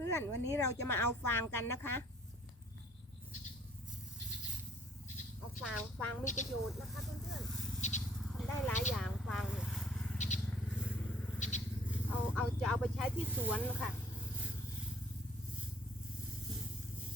พื่อนๆ วันนี้เราจะมาเอาฟางกันนะคะ เอาฟางฟางมีประโยชน์นะคะเพื่อนๆทำได้หลายอย่างฟางเนี่ยเอาเอาจะเอาไปใช้ที่สวนนะคะ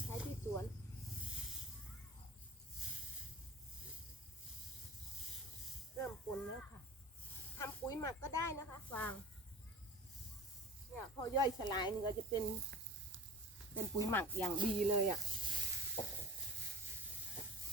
ใช้ที่สวนเริ่มปนแล้วค่ะทำปุ๋ยหมักก็ได้นะคะ ฟาง เนี่ยพอย่อยสลายนี่ก็จะเป็น เป็นปุ๋ยหมักอย่างดีเลยอะ่ะ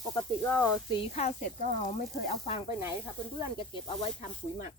ปกติก็สีข้าวเสร็จก็ไม่เคยเอาฟางไปไหนค่ะเพื่อนๆจะเก็บเอาไว้ทำปุ๋ยหมัก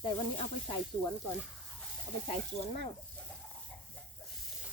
แต่วันนี้เอาไปใส่สวนก่อน เอาไปใส่สวนมั่ง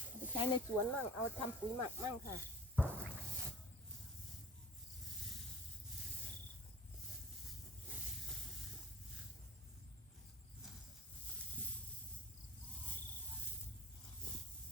เอาไปใช้ในสวนมั่งเอาทำปุ๋ยหมักมั่งค่ะ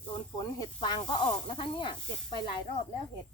โดนฝน เห็ดฟางก็ออกนะคะเนี่ย เก็บไปหลายรอบแล้วเห็ด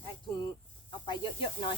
ได้ถุงเอาไปเยอะๆหน่อย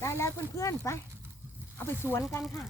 ได้แล้วเพื่อนๆไป เอาไปสวนกันค่ะ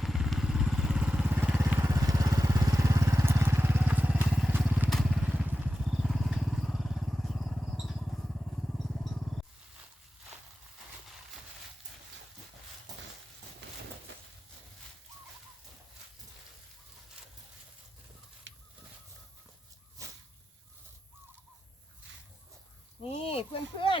ี่เพื่อน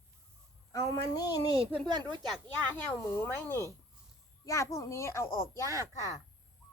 ๆเอามานี่นี่เพื่อนๆรู้จักหญ้าแห้วหมูไหมนี่หญ้าพวกนี้เอาออกยากค่ะ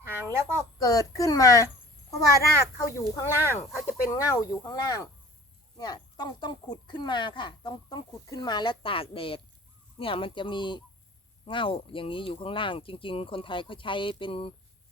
ทางแล้วก็เกิดขึ้นมา เพราะว่ารากเขาอยู่ข้างล่างเขาจะเป็นเง่าอยู่ข้างล่าง เนี่ยต้องต้องขุดขึ้นมาค่ะ ต้องต้องขุดขึ้นมาแล้วตากแดดเนี่ยมันจะมีเง่าอย่างนี้อยู่ข้างล่าง จริง ๆ คนไทยเขาใช้เป็น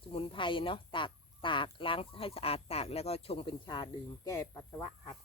สมุนไพรเนาะตากตากล้างให้สะอาดตากแล้วก็ชงเป็นชาดื่มแก้ปัสสาวะครับ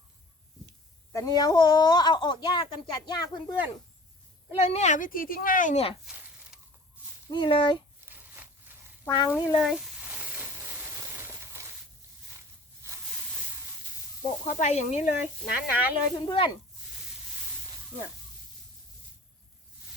แต่เนี่ยโห เอาออกยากกำจัดยากเพื่อนๆก็เลยเนี่ยวิธีที่ง่ายเนี่ย นี่เลยฟางนี่เลยโปะเข้าไปอย่างนี้เลยหนาๆเลยเพื่อนๆเนี่ย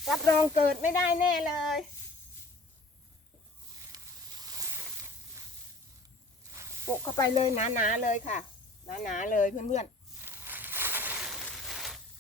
รับรองเกิดไม่ได้แน่เลยโปะเข้าไปเลยหนาๆเลยค่ะหนาๆเลยเพื่อนๆ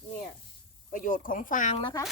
เนี่ย ประโยชน์ของฟางนะคะ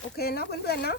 โอเคเนาะเพื่อนๆเนาะ